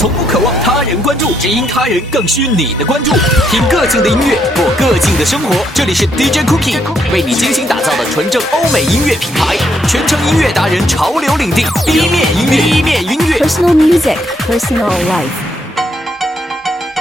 从不渴望他人关注，只因他人更需你的关注。听个性的音乐，过个性的生活。这里是 DJ Cookie 为你精心打造的纯正欧美音乐品牌，全程音乐达人，潮流领地，B 面音乐，B 面音乐，Personal Music，Personal Life。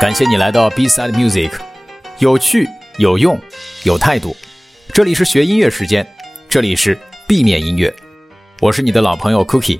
感谢你来到 B Side Music，有趣、有用、有态度。这里是学音乐时间，这里是 B 面音乐。我是你的老朋友 Cookie。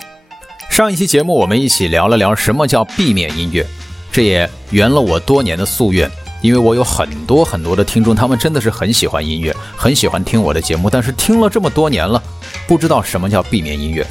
上一期节目，我们一起聊了聊什么叫避免音乐，这也圆了我多年的夙愿。因为我有很多很多的听众，他们真的是很喜欢音乐，很喜欢听我的节目，但是听了这么多年了，不知道什么叫避免音乐。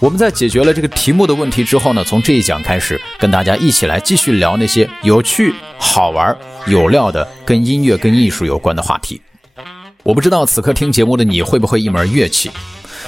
我们在解决了这个题目的问题之后呢，从这一讲开始，跟大家一起来继续聊那些有趣、好玩、有料的跟音乐、跟艺术有关的话题。我不知道此刻听节目的你会不会一门乐器，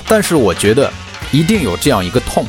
但是我觉得一定有这样一个痛。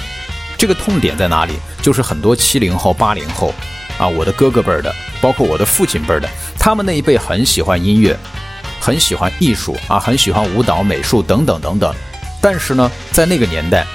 这个痛点在哪里？就是很多七零后、八零后，啊，我的哥哥辈儿的，包括我的父亲辈儿的，他们那一辈很喜欢音乐，很喜欢艺术啊，很喜欢舞蹈、美术等等等等。但是呢，在那个年代，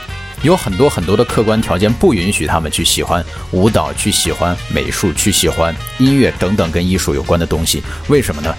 有很多很多的客观条件不允许他们去喜欢舞蹈、去喜欢美术、去喜欢音乐等等跟艺术有关的东西。为什么呢？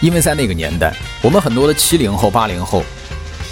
因为在那个年代，我们很多的七零后、八零后。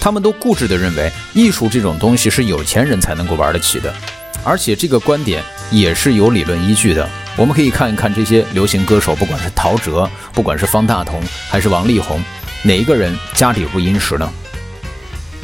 他们都固执地认为，艺术这种东西是有钱人才能够玩得起的，而且这个观点也是有理论依据的。我们可以看一看这些流行歌手，不管是陶喆，不管是方大同，还是王力宏，哪一个人家底不殷实呢？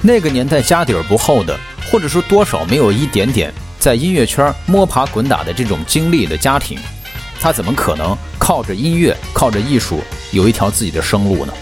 那个年代家底儿不厚的，或者说多少没有一点点在音乐圈摸爬滚打的这种经历的家庭，他怎么可能靠着音乐、靠着艺术有一条自己的生路呢？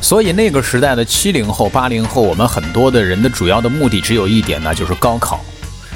所以那个时代的七零后、八零后，我们很多的人的主要的目的只有一点呢，就是高考。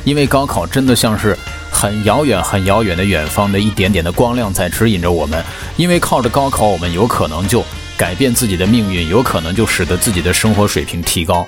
因为高考真的像是很遥远、很遥远的远方的一点点的光亮在指引着我们。因为靠着高考，我们有可能就改变自己的命运，有可能就使得自己的生活水平提高。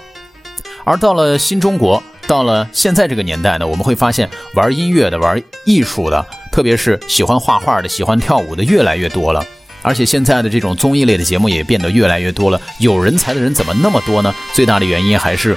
而到了新中国，到了现在这个年代呢，我们会发现玩音乐的、玩艺术的，特别是喜欢画画的、喜欢跳舞的越来越多了。而且现在的这种综艺类的节目也变得越来越多了，有人才的人怎么那么多呢？最大的原因还是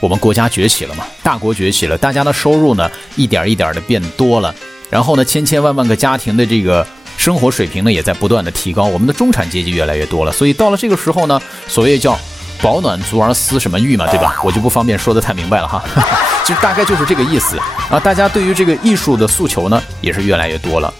我们国家崛起了嘛，大国崛起了，大家的收入呢一点一点的变多了，然后呢千千万万个家庭的这个生活水平呢也在不断的提高，我们的中产阶级越来越多了，所以到了这个时候呢，所谓叫保暖足而思什么欲嘛，对吧？我就不方便说的太明白了哈，其实大概就是这个意思啊。大家对于这个艺术的诉求呢也是越来越多了。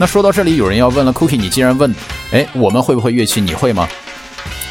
那说到这里，有人要问了，Cookie，你既然问，哎，我们会不会乐器？你会吗？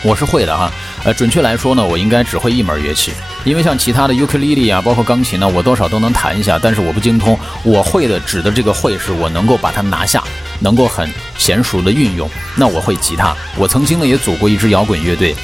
我是会的哈。呃，准确来说呢，我应该只会一门乐器，因为像其他的尤克里里啊，包括钢琴呢，我多少都能弹一下，但是我不精通。我会的指的这个会，是我能够把它拿下，能够很娴熟的运用。那我会吉他，我曾经呢也组过一支摇滚乐队，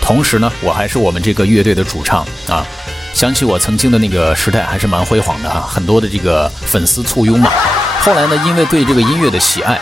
同时呢，我还是我们这个乐队的主唱啊。想起我曾经的那个时代，还是蛮辉煌的哈，很多的这个粉丝簇拥嘛。后来呢，因为对这个音乐的喜爱，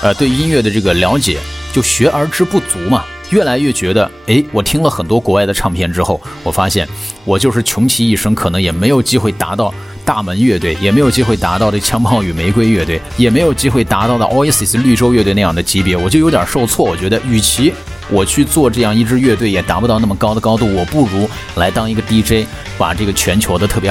呃，对音乐的这个了解，就学而知不足嘛。越来越觉得，哎，我听了很多国外的唱片之后，我发现我就是穷其一生，可能也没有机会达到大门乐队，也没有机会达到这枪炮与玫瑰乐队，也没有机会达到的 Oasis 绿洲乐队那样的级别，我就有点受挫。我觉得，与其我去做这样一支乐队，也达不到那么高的高度，我不如来当一个 DJ，把这个全球的特别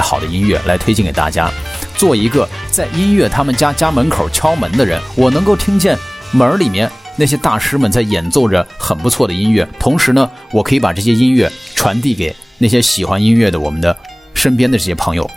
好的音乐来推荐给大家。做一个在音乐他们家家门口敲门的人，我能够听见门里面那些大师们在演奏着很不错的音乐，同时呢，我可以把这些音乐传递给那些喜欢音乐的我们的身边的这些朋友。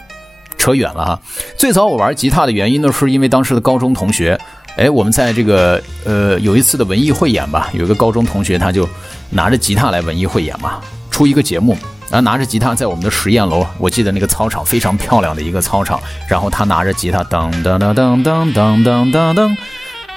扯远了哈，最早我玩吉他的原因呢，是因为当时的高中同学，哎，我们在这个呃有一次的文艺汇演吧，有一个高中同学他就拿着吉他来文艺汇演嘛，出一个节目。然后拿着吉他在我们的实验楼，我记得那个操场非常漂亮的一个操场。然后他拿着吉他，噔噔噔噔噔噔噔噔噔，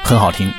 很好听。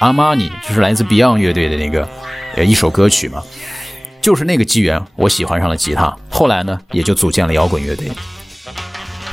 阿玛尼就是来自 Beyond 乐队的那个呃一首歌曲嘛。就是那个机缘，我喜欢上了吉他。后来呢，也就组建了摇滚乐队。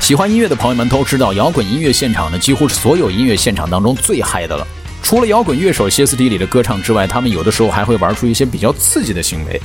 喜欢音乐的朋友们都知道，摇滚音乐现场呢，几乎是所有音乐现场当中最嗨的了。除了摇滚乐手歇斯底里的歌唱之外，他们有的时候还会玩出一些比较刺激的行为。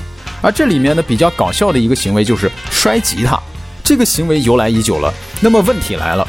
而这里面呢，比较搞笑的一个行为就是摔吉他，这个行为由来已久了。那么问题来了，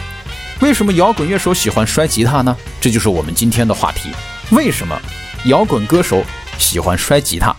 为什么摇滚乐手喜欢摔吉他呢？这就是我们今天的话题。为什么摇滚歌手喜欢摔吉他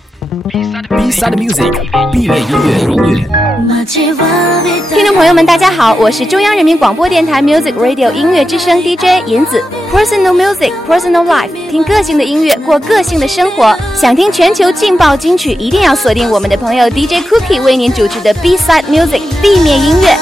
？B side music，B 面音乐。听众朋友们，大家好，我是中央人民广播电台 Music Radio 音乐之声 DJ 银子。Personal Music, Personal Life，听个性的音乐，过个性的生活。想听全球劲爆金曲，一定要锁定我们的朋友 DJ Cookie 为您主持的 B Side Music 地面音乐。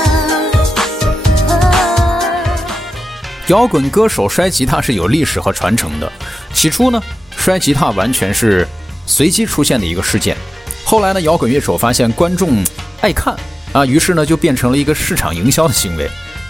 摇滚歌手摔吉他是有历史和传承的。起初呢，摔吉他完全是随机出现的一个事件。后来呢，摇滚乐手发现观众爱看啊，于是呢就变成了一个市场营销的行为。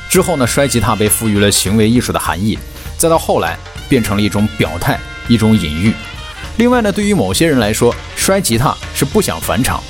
之后呢，摔吉他被赋予了行为艺术的含义，再到后来变成了一种表态，一种隐喻。另外呢，对于某些人来说，摔吉他是不想返场。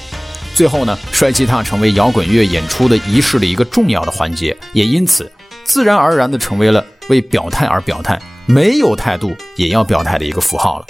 最后呢，摔吉他成为摇滚乐演出的仪式的一个重要的环节，也因此自然而然的成为了。为表态而表态，没有态度也要表态的一个符号了。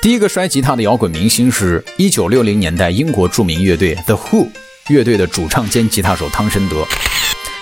第一个摔吉他的摇滚明星是一九六零年代英国著名乐队 The Who 乐队的主唱兼吉他手汤申德。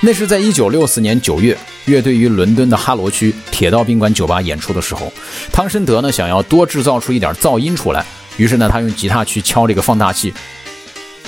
那是在一九六四年九月，乐队于伦敦的哈罗区铁道宾馆酒吧演出的时候，汤申德呢想要多制造出一点噪音出来，于是呢他用吉他去敲这个放大器。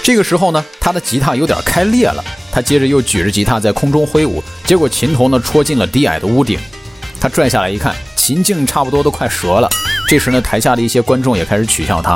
这个时候呢，他的吉他有点开裂了。他接着又举着吉他在空中挥舞，结果琴头呢戳进了低矮的屋顶。他拽下来一看，琴颈差不多都快折了。这时呢，台下的一些观众也开始取笑他。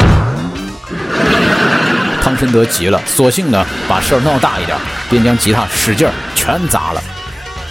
汤申德急了，索性呢把事儿闹大一点，便将吉他使劲儿全砸了。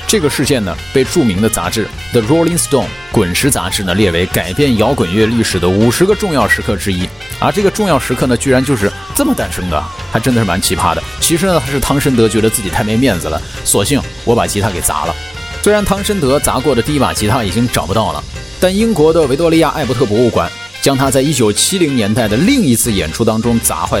这个事件呢，被著名的杂志《The Rolling Stone》滚石杂志呢列为改变摇滚乐历史的五十个重要时刻之一。而这个重要时刻呢，居然就是这么诞生的，还真的是蛮奇葩的。其实呢，是汤申德觉得自己太没面子了，索性我把吉他给砸了。虽然汤申德砸过的第一把吉他已经找不到了，但英国的维多利亚艾伯特博物馆将他在一九七零年代的另一次演出当中砸坏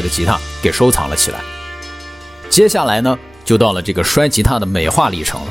的吉他给收藏了起来。接下来呢，就到了这个摔吉他的美化历程了。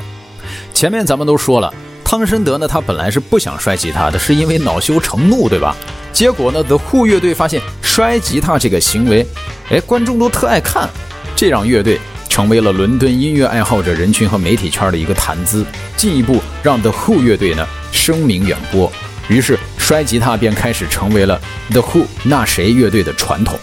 前面咱们都说了，汤申德呢，他本来是不想摔吉他的，是因为恼羞成怒，对吧？结果呢，The Who 乐队发现摔吉他这个行为，哎，观众都特爱看，这让乐队成为了伦敦音乐爱好者人群和媒体圈的一个谈资，进一步让 The Who 乐队呢声名远播。于是，摔吉他便开始成为了 The Who 那谁乐队的传统。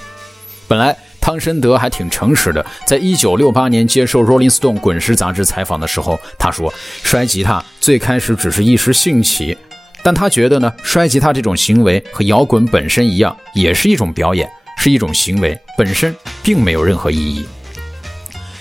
本来。汤申德还挺诚实的，在一九六八年接受《Rolling Stone》滚石杂志采访的时候，他说：“摔吉他最开始只是一时兴起，但他觉得呢，摔吉他这种行为和摇滚本身一样，也是一种表演，是一种行为，本身并没有任何意义。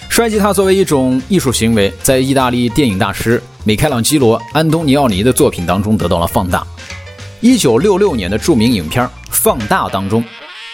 摔吉他作为一种艺术行为，在意大利电影大师米开朗基罗·安东尼奥尼的作品当中得到了放大。一九六六年的著名影片《放大》当中。”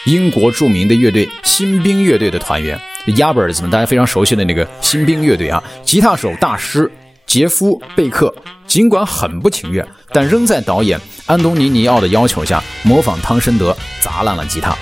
英国著名的乐队新兵乐队的团员 Yardbirds 们，大家非常熟悉的那个新兵乐队啊，吉他手大师杰夫贝克，尽管很不情愿，但仍在导演安东尼尼奥的要求下，模仿汤申德砸烂了吉他。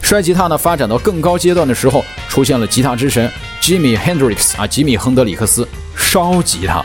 摔吉他呢，发展到更高阶段的时候，出现了吉他之神 Jimmy Hendrix 啊，吉米亨德里克斯烧吉他。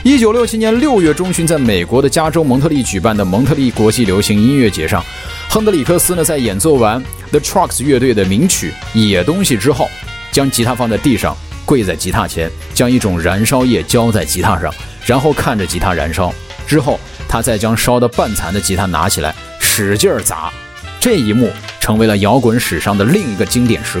一九六七年六月中旬，在美国的加州蒙特利举办的蒙特利国际流行音乐节上。亨德里克斯呢，在演奏完 The Trucks 乐队的名曲《野东西》之后，将吉他放在地上，跪在吉他前，将一种燃烧液浇在吉他上，然后看着吉他燃烧。之后，他再将烧得半残的吉他拿起来，使劲儿砸。这一幕成为了摇滚史上的另一个经典时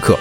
刻。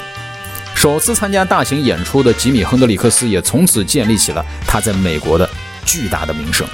首次参加大型演出的吉米·亨德里克斯也从此建立起了他在美国的巨大的名声。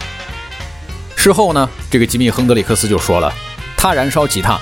事后呢，这个吉米·亨德里克斯就说了。他燃烧吉他，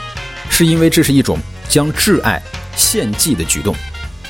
是因为这是一种将挚爱献祭的举动，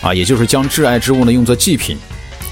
啊，也就是将挚爱之物呢用作祭品。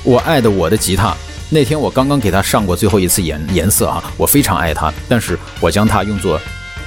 我爱的我的吉他，那天我刚刚给他上过最后一次颜颜色啊，我非常爱它，但是我将它用作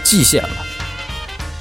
祭献了。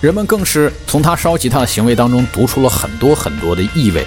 人们更是从他烧吉他的行为当中读出了很多很多的意味，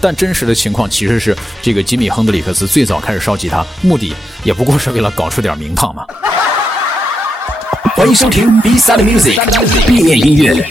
但真实的情况其实是，这个吉米·亨德里克斯最早开始烧吉他，目的也不过是为了搞出点名堂嘛。欢迎收听 B Side Music 地面音乐。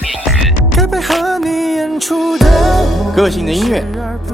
个性的音乐，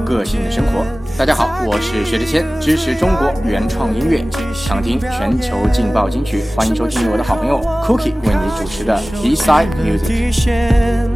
个性的生活。大家好，我是薛之谦，支持中国原创音乐，想听全球劲爆金曲。欢迎收听我的好朋友 Cookie 为你主持的 B Side Music。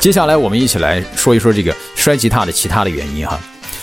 接下来我们一起来说一说这个摔吉他的其他的原因哈。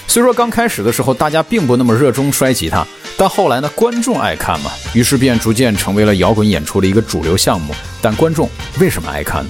虽说刚开始的时候大家并不那么热衷摔吉他。但后来呢，观众爱看嘛，于是便逐渐成为了摇滚演出的一个主流项目。但观众为什么爱看呢？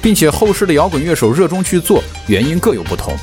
并且后世的摇滚乐手热衷去做，原因各有不同。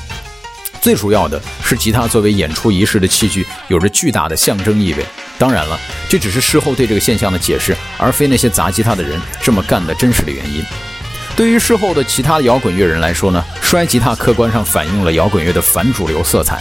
最主要的是，吉他作为演出仪式的器具，有着巨大的象征意味。当然了，这只是事后对这个现象的解释，而非那些砸吉他的人这么干的真实的原因。对于事后的其他摇滚乐人来说呢，摔吉他客观上反映了摇滚乐的反主流色彩。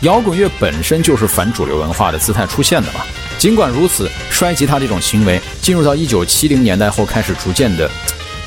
摇滚乐本身就是反主流文化的姿态出现的嘛。尽管如此，摔吉他这种行为进入到一九七零年代后，开始逐渐的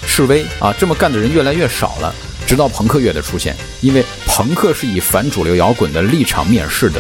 示威啊，这么干的人越来越少了。直到朋克乐的出现，因为朋克是以反主流摇滚的立场面世的。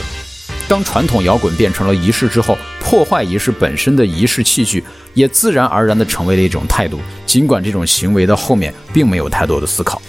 当传统摇滚变成了仪式之后，破坏仪式本身的仪式器具，也自然而然地成为了一种态度。尽管这种行为的后面并没有太多的思考。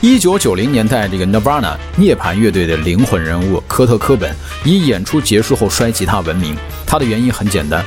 一九九零年代，这个 Nirvana 涅槃乐队的灵魂人物科特·科本以演出结束后摔吉他闻名。他的原因很简单。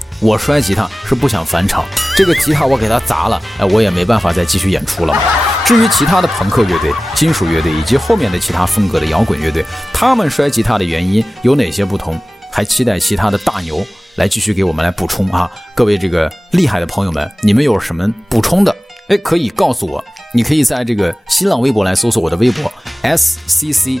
我摔吉他是不想返场，这个吉他我给它砸了，哎，我也没办法再继续演出了嘛。至于其他的朋克乐队、金属乐队以及后面的其他风格的摇滚乐队，他们摔吉他的原因有哪些不同？还期待其他的大牛来继续给我们来补充啊！各位这个厉害的朋友们，你们有什么补充的？哎，可以告诉我，你可以在这个新浪微博来搜索我的微博 S C C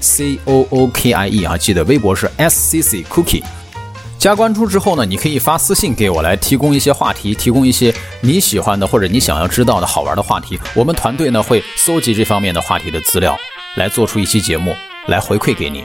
C O O K I E 啊，记得微博是 S C C Cookie。加关注之后呢，你可以发私信给我来提供一些话题，提供一些你喜欢的或者你想要知道的好玩的话题。我们团队呢会搜集这方面的话题的资料，来做出一期节目来回馈给你。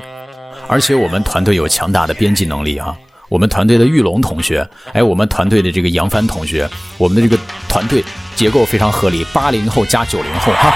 而且我们团队有强大的编辑能力啊！我们团队的玉龙同学，哎，我们团队的这个杨帆同学，我们的这个团队结构非常合理，八零后加九零后哈。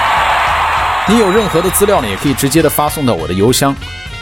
你有任何的资料呢，也可以直接的发送到我的邮箱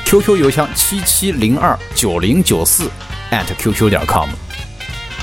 ，QQ 邮箱七七零二九零九四。At qq 点 com。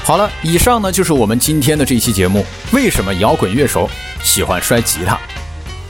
好了，以上呢就是我们今天的这期节目。为什么摇滚乐手喜欢摔吉他？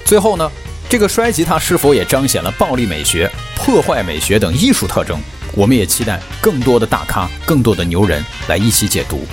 最后呢，这个摔吉他是否也彰显了暴力美学、破坏美学等艺术特征？我们也期待更多的大咖、更多的牛人来一起解读。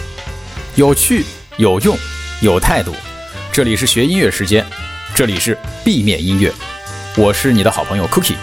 有趣、有用、有态度。这里是学音乐时间，这里是避免音乐。我是你的好朋友 Cookie。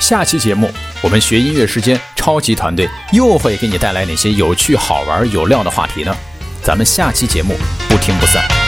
下期节目。我们学音乐时间，超级团队又会给你带来哪些有趣、好玩、有料的话题呢？咱们下期节目不听不散。